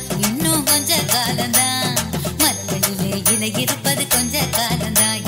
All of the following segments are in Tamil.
இன்னும் கொஞ்ச காலந்தான் மரங்களிலே இலை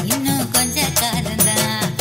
இன்னும் கொஞ்ச காலந்தான்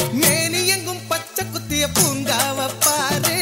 எங்கும் பச்சை குத்திய பூங்காவ பாரு.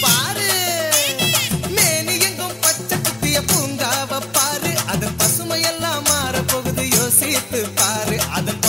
பாரு. மேனி எங்கும் பச்சை குத்திய பூங்காவ பாரு. அதன் பசுமையெல்லாம் மாற போகுது யோசித்து பாரு. அதன்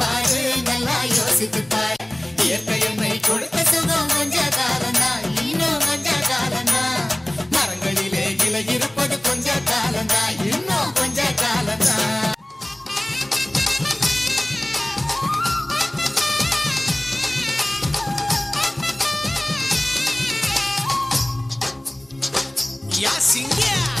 Assim, yeah!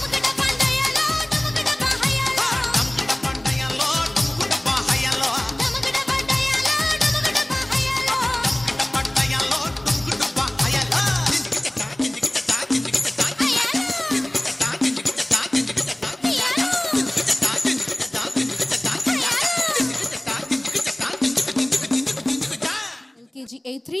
A3,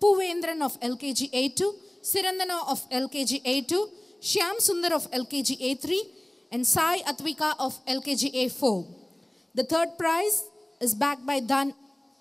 Puvendran of LKG A2, Sirandana of LKG A2, Shyam Sundar of LKG A3, and Sai Atwika of LKG A4. The third prize is backed by Dan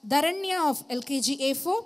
Daranya of LKG A4,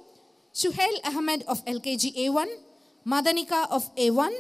Shuhail Ahmed of LKG A1, Madanika of A1,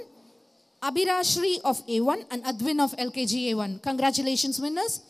Abhirashri of A1, and Advin of LKG A1. Congratulations, winners.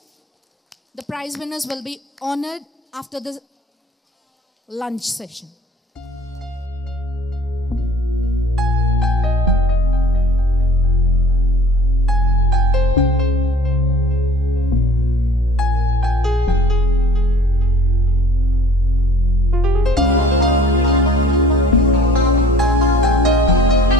The prize winners will be honored after the lunch session.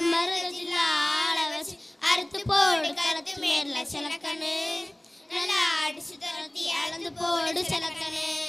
மருதில் அறுத்து போடு கருத்து மேல சிலக்கண்ணு. நல்லா அடிச்சு துரத்தி அளந்து போடு சிலக்கண்ணு.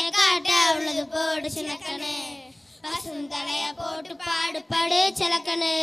பூட்டி உள்ளது போடு சிலக்கண்ணு வசந்தலைய போட்டு பாடு படு சிலக்கண்ணு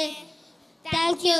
தேங்க்யூ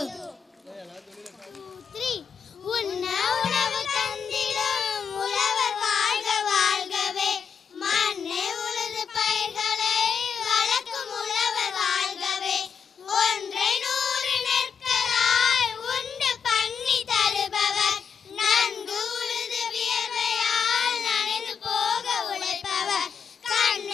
உன்ன உணவு தந்திடும்.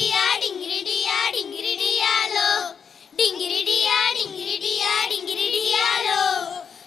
డింగిరిడియా డింగిరిడియా డింగిరిడియాలో. డింగిరిడియా డింగిరిడియా డింగిరిడియాలో.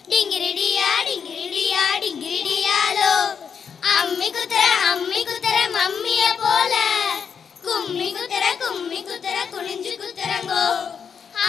డింగిరిడియా డింగిరిడియా డింగిరిడియాలో. అమ్మి కుతర అమ్మి కుతర మమ్మియ పోల. కుమ్మి కుతర కుమ్మి కుతర కుణించు కుతరంగో.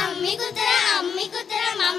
అమ్మి కుతర అమ్మి కుతర మమ్మి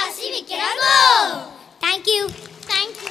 ஊசி பாசி விக்கிறோங்கோ thank you thank you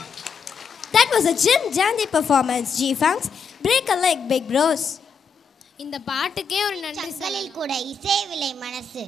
That was a Jim Jandy performance, G Funks. Break a leg, big bros. இந்த பாட்டுக்கே ஒரு நன்றி சங்கலில் கூட இசைவிலை மனசு.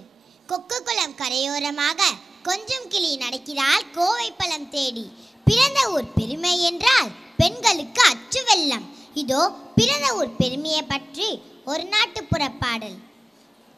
கொக்கு குளம் கரையோரமாக கொஞ்சம் கிளி நடக்கிறாள் கோவை பழம் தேடி. பிறந்த ஊர் பெருமை என்றால் பெண்களுக்கு அச்சு வெள்ளம். இதோ பிறந்த ஊர் பெருமையை பற்றி ஒரு நாட்டுப்புற பாடல்.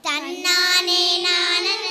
தன்னானே நானன்